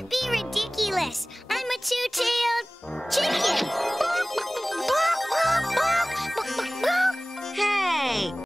Don't be ridiculous. I'm a two-tailed chicken. hey,